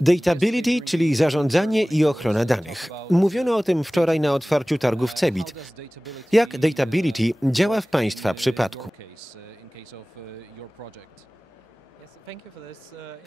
Datability, czyli zarządzanie i ochrona danych. Mówiono o tym wczoraj na otwarciu targów CEBIT. Jak Datability działa w Państwa przypadku?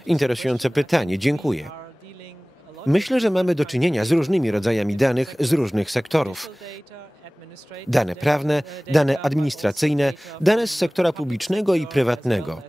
Interesujące pytanie, dziękuję. Myślę, że mamy do czynienia z różnymi rodzajami danych z różnych sektorów. Dane prawne, dane administracyjne, dane z sektora publicznego i prywatnego.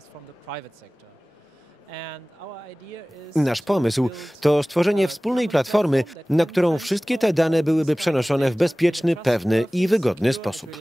Nasz pomysł to stworzenie wspólnej platformy, na którą wszystkie te dane byłyby przenoszone w bezpieczny, pewny i wygodny sposób.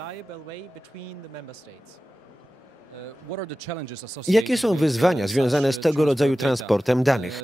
Jakie są wyzwania związane z tego rodzaju transportem danych?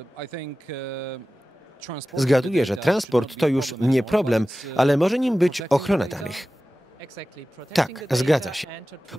Zgaduję, że transport to już nie problem, ale może nim być ochrona danych. Tak, zgadza się.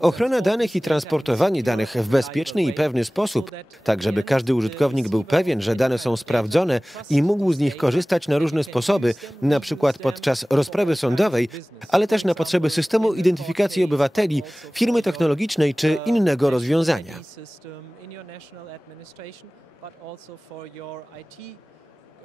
Ochrona danych i transportowanie danych w bezpieczny i pewny sposób, tak żeby każdy użytkownik był pewien, że dane są sprawdzone i mógł z nich korzystać na różne sposoby, na przykład podczas rozprawy sądowej, ale też na potrzeby systemu identyfikacji obywateli, firmy technologicznej czy innego rozwiązania.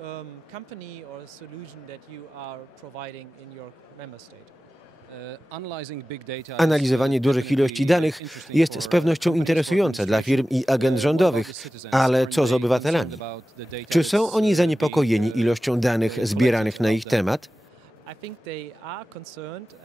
um, company or solution that you are providing in your member state. Analizowanie dużych ilości danych jest z pewnością interesujące dla firm i agent rządowych, ale co z obywatelami? Czy są oni zaniepokojeni ilością danych zbieranych na ich temat?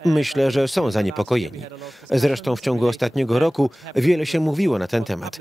Myślę, że są zaniepokojeni. Zresztą w ciągu ostatniego roku wiele się mówiło na ten temat.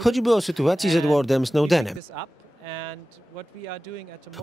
Choćby o sytuacji z Edwardem Snowdenem.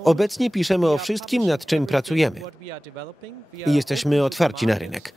Obecnie piszemy o wszystkim, nad czym pracujemy. I jesteśmy otwarci na rynek.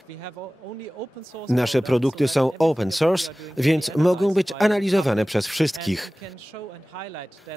Nasze produkty są open source, więc mogą być analizowane przez wszystkich.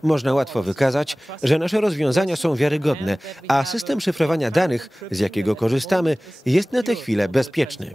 Można łatwo wykazać, że nasze rozwiązania są wiarygodne, a system szyfrowania danych, z jakiego korzystamy, jest na tę chwilę bezpieczny.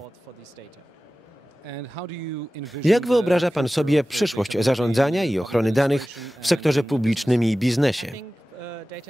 Jak wyobraża Pan sobie przyszłość zarządzania i ochrony danych w sektorze publicznym i biznesie?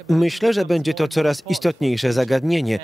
Myślę, że będzie to coraz istotniejsze zagadnienie.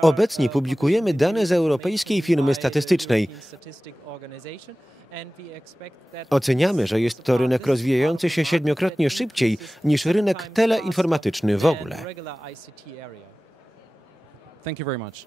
Obecnie publikujemy dane z europejskiej firmy statystycznej. Oceniamy, że jest to rynek rozwijający się siedmiokrotnie szybciej niż rynek teleinformatyczny w ogóle.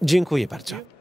Dziękuję bardzo.